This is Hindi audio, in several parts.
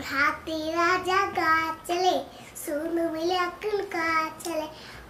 हाथी राजा का चले सुन मिला कल का चले।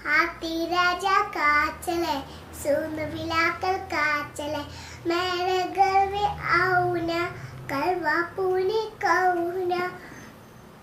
हाथी राजा का चले सुन मिला कल का चले। मेरे घर में आओ ना करवा पुणे कहूँ ना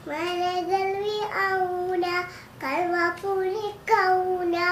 मेरे घर में आओ ना करवा पुणे कहूँ ना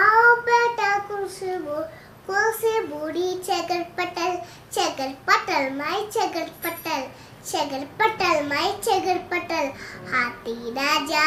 आओ बेटा कुर्सी बो बूढ़ी चगर पटल चगर पटल माई चगर पटल चगर पटल, माई चगर पटल। हाथी राजा,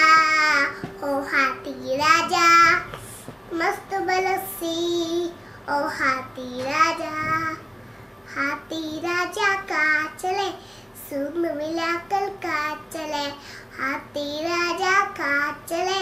ओ हाथी राजा। मस्त बलसी, ओ हाथी राजा। हाथी राजा का चले सुन मिला कल का चले। हाथी राजा का चले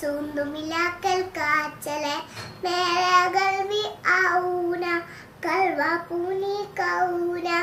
सुन मिला कल का चले। मेरा घर भी आऊ ना करवा पुनी काऊ ना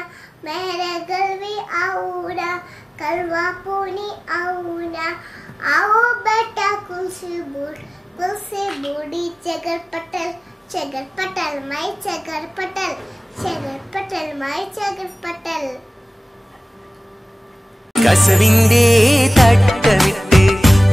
मेरे घर भी आऊ ना करवा पुनी आऊ ना आओ बेटा कुलसी बूढ़ कुलसी बूढ़ी चगर पटल चगर पटल माई चगर पटल ചകർ പട്ടൽ മായി ചകർ പട്ടൽ കസവിന്റെ തട്ടമിട്ട്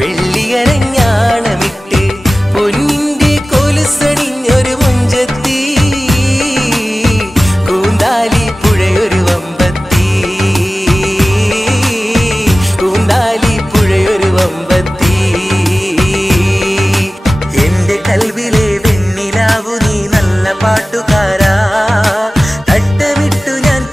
വെള്ളിയരഞ്ഞാണമിട്ട്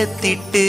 ഞാലിയാലിക്കത്തിട്ട്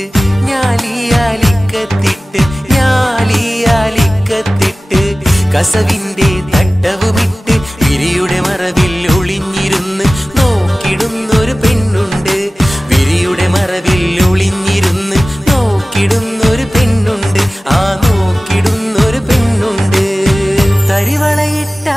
ഞാലിയാലിക്കത്തിട്ട് ഞാലിയാലിക്കത്തിട്ട് കസവിന്റെ തട്ടവുമിട്ട് വിരിയുടെ മറവിൽ ഒളിഞ്ഞിരുന്ന് നോക്കിടുന്നൊരു പെണ്ണുണ്ട്. വിരിയുടെ മറവിൽ ഒളിഞ്ഞിരുന്ന് നോക്കിടുന്നൊരു പെണ്ണുണ്ട്. ആ നോക്കിടുന്നൊരു പെണ്ണുണ്ട്. തരിവളയിട്ട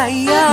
കയ്യാ